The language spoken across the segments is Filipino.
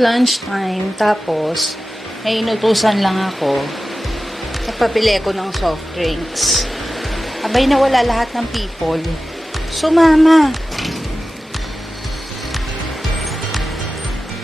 lunchtime. Tapos, may inutusan lang ako. Nagpapili ako ng soft drinks. Abay na wala lahat ng people. Sumama.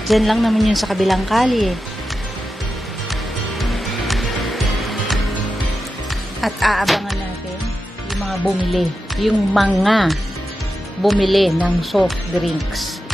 Diyan lang naman yun sa kabilang kali eh. At aabangan natin yung mga bumili. Yung mga bumili ng soft drinks.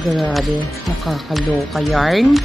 Grabe, nakakaloka yarn.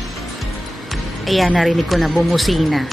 Ayan, narinig ko na bumusina.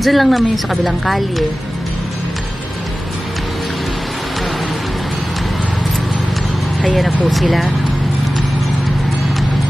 Diyan lang naman yung sa kabilang kali eh. Ayan na po sila.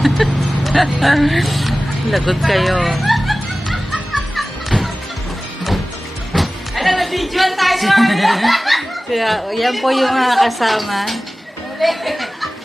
Lagot kayo. Ano, nag-videoan tayo! Kaya, yan po yung mga kasama.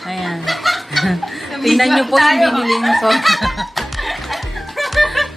Ayan. Tingnan nyo po yung binili niyo so.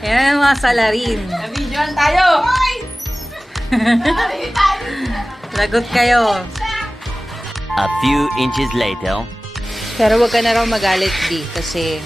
Ayan yung mga salarin. Nag-videoan tayo! Lagot kayo. A few inches later. Pero wag ka na raw magalit, Di. Kasi,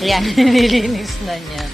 ayan, nililinis na niya.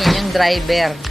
Yan yung driver.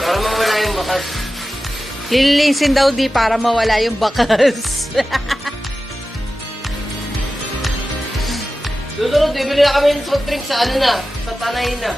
Para mawala yung bakas. Lilinisin daw di para mawala yung bakas. Susunod, bibili na kami ng soft drink sa ano na, sa tanay na.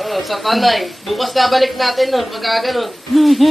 Oo, sa tanay. Bukas na balik natin nun, pagka ganun.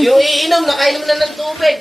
yung iinom, nakainom na ng tubig.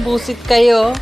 Busit kayo.